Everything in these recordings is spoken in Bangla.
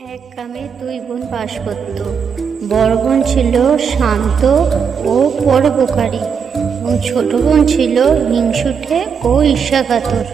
এক গ্রামে দুই বোন বাস করত বড় বোন ছিল শান্ত ও পরোপকারী। এবং ছোট বোন ছিল হিংসুটে ও ঈর্ষাকাতর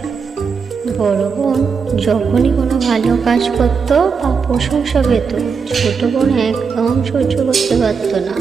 বড় বোন যখনই কোনো ভালো কাজ করত বা প্রশংসা পেত, ছোট বোন একদম সহ্য করতে পারত না।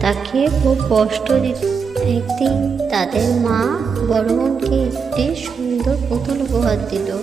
তাকে খুব কষ্ট দিত। একদিন তাদের মা বড় বোনকে একটি সুন্দর পুতুল উপহার দিল।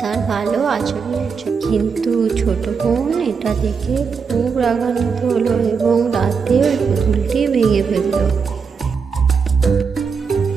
তার ভালো আচরণের জন্য কিন্তু ছোট বোন এটা দেখে খুব রাগান্বিত হলো এবং রাতে ওই পুতুলটি ভেঙে ফেলল।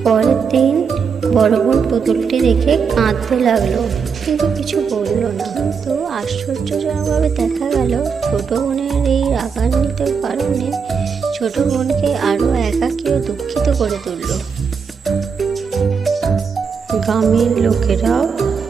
পরের দিন বড় বোন পুতুলটি দেখে কাঁদতে লাগল। কিন্তু কিছু বলল না। কিন্তু আশ্চর্যজনকভাবে দেখা গেল, ছোট বোনের এই রাগান্বিত কারণে ছোট বোনকে করে তুলল। গ্রামের লোকেরাও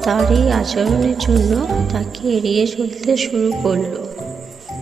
তার এই আচরণের জন্য তাকে এড়িয়ে চলতে শুরু করল।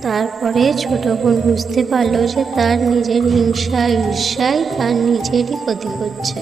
তারপরে ছোট বোন বুঝতে পারল যে তার নিজের হিংসা ঈর্ষাই তার নিজেরই ক্ষতি করছে।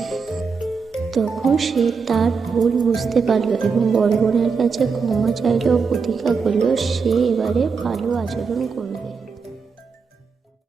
তখন সে তার ভুল বুঝতে পারল এবং বড় বোনের কাছে ক্ষমা চাইলো ও প্রতিজ্ঞা করল, সে এবারে ভালো আচরণ করবে।